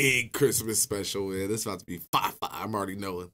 big Christmas special, man. This is about to be fire, fire. I'm already knowing.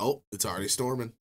Oh, it's already storming.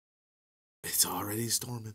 It's already storming.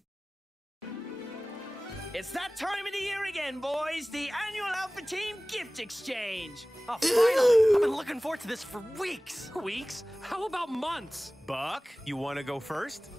It's that time of the year again, boys. The annual Alpha Team gift exchange. Oh, finally! I've been looking forward to this for weeks. Weeks? How about months? Buck, you want to go first?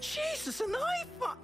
Jesus, an iPhone.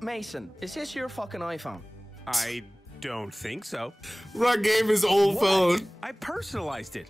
Mason, is this your fucking iPhone? I don't think so. Rock gave his old phone. I personalized it.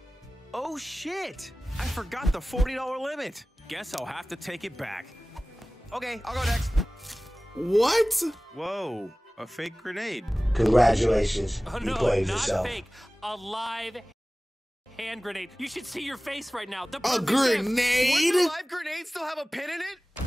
Oh shit! I forgot the $40 limit. Guess I'll have to take it back. Okay, I'll go next. What? Whoa, a fake grenade. Congratulations. Oh, you no, played not yourself. fake. A live hand grenade. You should see your face right now. The A perfect gift. grenade? live grenade still have a pin in it?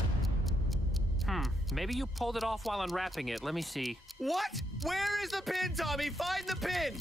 Hmm. Maybe you pulled it off while unwrapping it. Let me see. What? Where is the pin, Tommy? Find the pin!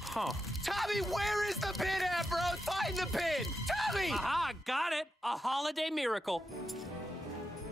Huh. Tommy, where is the pin at, bro? Find the pin! Tommy! Aha, got it. A holiday miracle.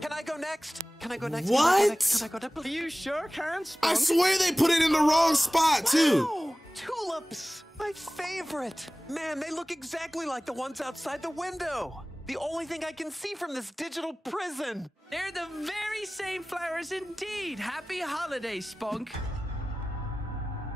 Can I go next? Can I go next? What? Can I go next? Can I go next? Are you sure, Karen? I swear they put it in the wrong spot, too. Oh, tulips! My favorite! Man, they look exactly like the ones outside the window! The only thing I can see from this digital prison! They're the very same flowers indeed. Happy holidays, Spunk.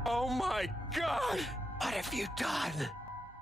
Oh my god! What have you done?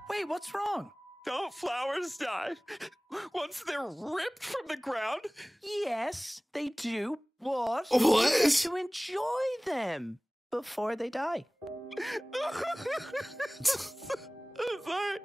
Wait, what's wrong? Don't flowers die once they're ripped from the ground? Yes, they do, but What? to enjoy them before they die. Sorry.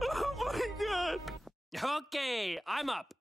Oh my god. Okay, I'm up.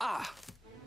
Ah,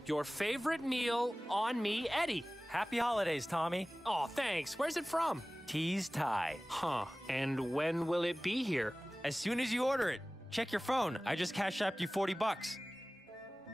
your favorite meal on me, Eddie. Happy holidays, Tommy. Oh, thanks. Where's it from? Tease tie. Huh. And when will it be here? As soon as you order it, check your phone. I just cash apped you 40 bucks.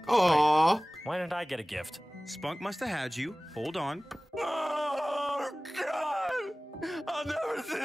Aw. Why didn't I get a gift? Spunk must have had you. Hold on. Oh god! I'll never see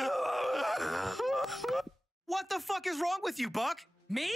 What the fuck is wrong with you, Buck? Me?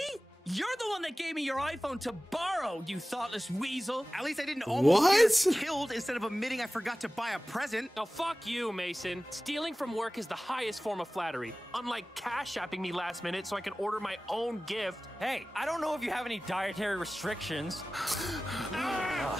You're the one that gave me your iPhone to borrow, you thoughtless weasel. At least I didn't almost What? get us killed instead of admitting I forgot to buy a present. Now, fuck you, Mason. Stealing from work is the highest form of flattery. Unlike cash apping me last minute so I can order my own gift. Hey, I don't know if you have any dietary restrictions. I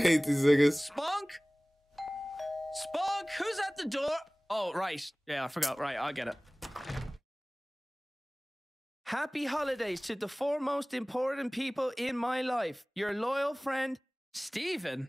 hate these niggas. Spunk? Spunk, who's at the door? Oh, right. Yeah, I forgot. Right, I get it. Happy holidays to the four most important people in my life. Your loyal friend, Stephen.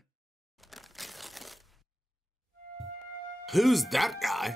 Who's that guy?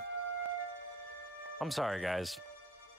I'm sorry, guys.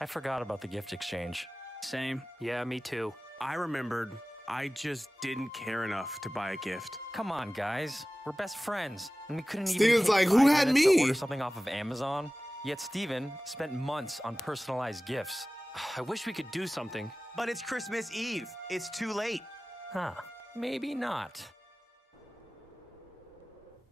I forgot about the gift exchange. Same. Yeah, me too. I remembered. I just didn't care enough to buy a gift. Come on, guys. We're best friends, and we couldn't even. Steven's take like, "Who had me?" To order something off of Amazon. Yet Steven spent months on personalized gifts. I wish we could do something. But it's Christmas Eve. It's too late. Huh? Maybe not.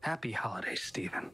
Happy holidays, Stephen.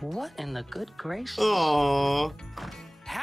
What in the good grace? Aw.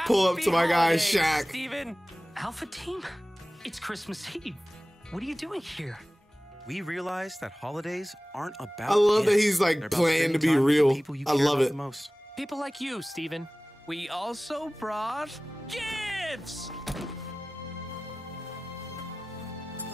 Pull up to my guy, holidays, Shaq. Steven. Alpha Team? It's Christmas Eve. What are you doing here? We realized that holidays aren't about. I love that he's, like, They're about playing to be time with the real. I love it. The most. People like you, Steven. We also brought gifts.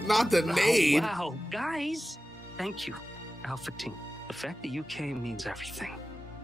Not the name. Oh, wow, guys. Thank you, Alpha Team. The fact that you came means everything.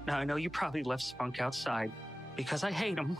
Now, I know you probably left Spunk outside because I hate him,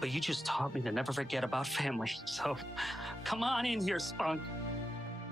but you just taught me to never forget about family. So come on in here, Spunk.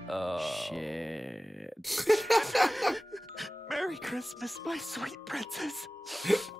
Uh, Shit. Merry Christmas, my sweet princess.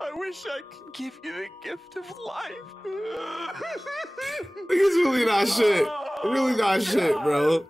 I wish I could give you the gift of life. Nigga's really not shit. Really not shit, bro.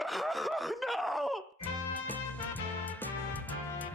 Oh, no.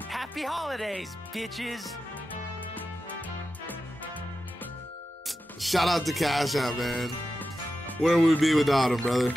Happy holidays, bitches. Shout out to Cash App, man. Where would we be without him, brother?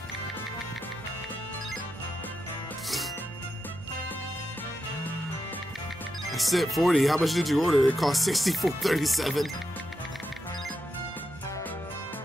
I said 40. How much did you order? It cost 64.37.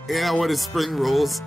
And I wanted spring rolls.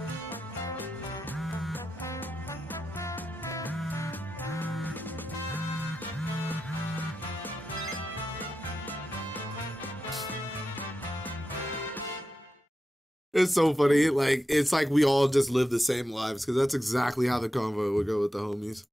It's so funny. Like it's like we all just live the same lives because that's exactly how the convo would go with the homies.